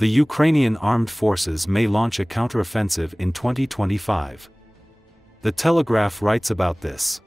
the Ukrainian armed forces may launch a counteroffensive in 2025. The Telegraph writes about this.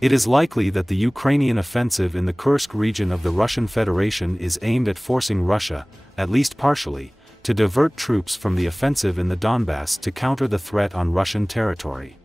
It is likely that the Ukrainian offensive in the Kursk region of the Russian Federation is aimed at forcing Russia, at least partially, to divert troops from the offensive in the Donbass to counter the threat on Russian territory.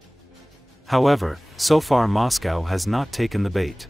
However, so far Moscow has not taken the bait.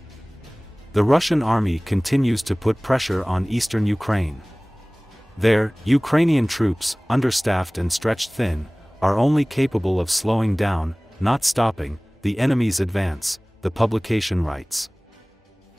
The Russian army continues to put pressure on eastern Ukraine. There, Ukrainian troops, understaffed and stretched thin, are only capable of slowing down, not stopping, the enemy's advance, the publication writes.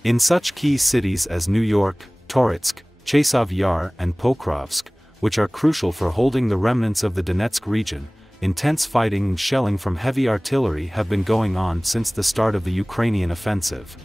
In such key cities as New York, Toretsk, Chasiv Yar and Pokrovsk, which are crucial for holding the remnants of the Donetsk region, intense fighting and shelling from heavy artillery have been going on since the start of the Ukrainian offensive.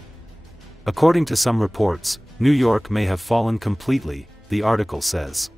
According to some reports, New York may have fallen completely, the article says.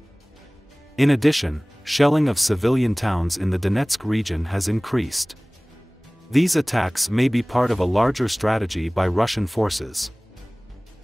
In addition, shelling of civilian towns in the Donetsk region has increased. These attacks may be part of a larger strategy by Russian forces.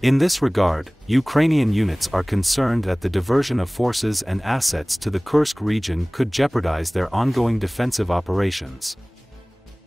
In this regard, Ukrainian units are concerned that the diversion of forces and assets to the Kursk region could jeopardize their ongoing defensive operations.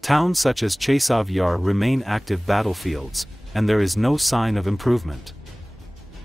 Towns such as Chasiv Yar remain active battlefields, and there is no sign of improvement.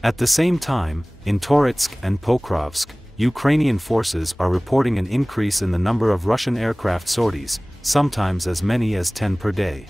At the same time, in Toretsk and Pokrovsk, Ukrainian forces are reporting an increase in the number of Russian aircraft sorties, sometimes as many as 10 per day.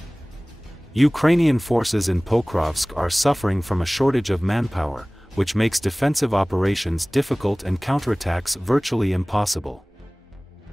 Ukrainian forces in Pokrovsk are suffering from a shortage of manpower, which makes defensive operations difficult and counterattacks virtually impossible.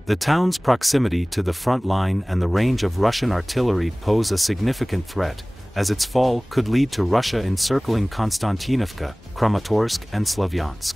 The town's proximity to the front line and the range of Russian artillery pose a significant threat, as its fall could lead to Russia encircling Konstantinovka, Kramatorsk and Slavyansk.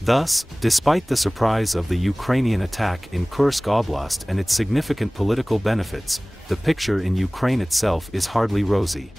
Thus, despite the surprise of the Ukrainian attack in Kursk Oblast and its significant political benefits, the picture in Ukraine itself is hardly rosy.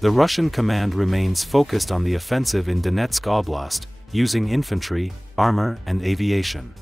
The Russian command remains focused on the offensive in Donetsk Oblast, using infantry, armor and aviation.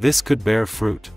This could bear fruit.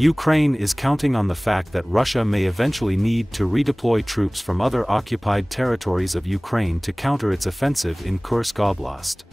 Ukraine is counting on the fact that Russia may eventually need to redeploy troops from other occupied territories of Ukraine to counter its offensive in Kursk Oblast.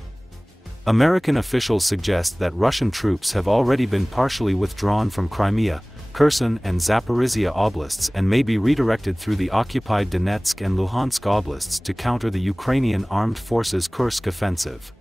American officials suggest that Russian troops have already been partially withdrawn from Crimea, Kherson and Zaporizhia oblasts and may be redirected through the occupied Donetsk and Luhansk oblasts to counter the Ukrainian armed forces Kursk offensive.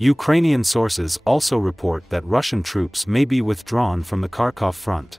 Ukrainian sources also report that Russian troops may be withdrawn from the Kharkov front.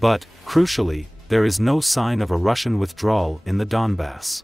But, crucially, there is no sign of a Russian withdrawal in the Donbass.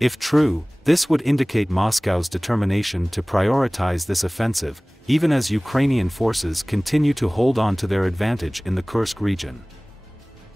If true, this would indicate Moscow's determination to prioritize this offensive, even as Ukrainian forces continue to hold on to their advantage in the Kursk region.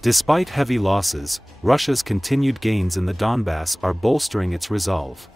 Despite heavy losses, Russia's continued gains in the Donbass are bolstering its resolve.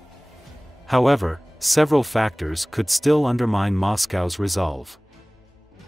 However, several factors could still undermine Moscow's resolve.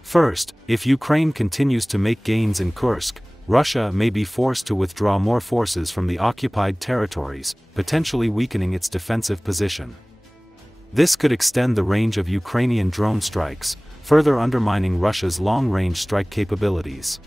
First, if Ukraine continues to make gains in Kursk, Russia may be forced to withdraw more forces from the occupied territories, potentially weakening its defensive position. This could extend the range of Ukrainian drone strikes, further undermining Russia's long-range strike capabilities.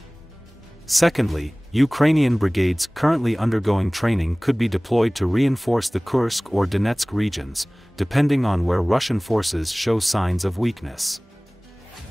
Secondly, Ukrainian brigades currently undergoing training could be deployed to reinforce the Kursk or Donetsk regions, depending on where Russian forces show signs of weakness.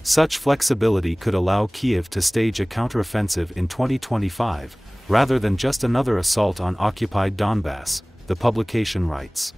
Such flexibility could allow Kiev to stage a counteroffensive in 2025, rather than just another assault on occupied Donbass, the publication writes.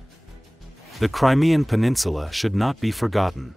The Crimean Peninsula should not be forgotten.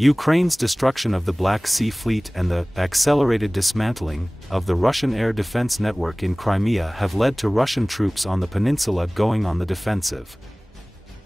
Ukraine's destruction of the Black Sea Fleet and the accelerated dismantling of the Russian air defense network in Crimea have led to Russian troops on the peninsula going on the defensive.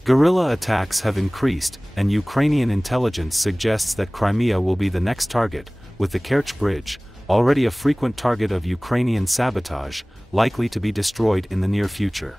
Guerrilla attacks have increased, and Ukrainian intelligence suggests that Crimea will be the next target, with the Kerch Bridge, already a frequent target of Ukrainian sabotage, likely to be destroyed in the near future.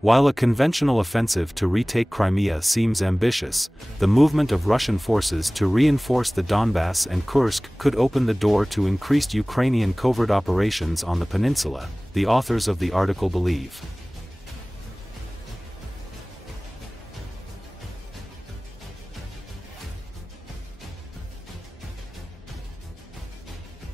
While a conventional offensive to retake Crimea seems ambitious, the movement of Russian forces to reinforce the Donbass and Kursk could open the door to increased Ukrainian covert operations on the peninsula, the authors of the article believe.